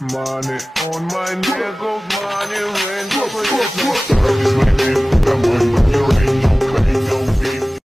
Money on my neck, money, rain,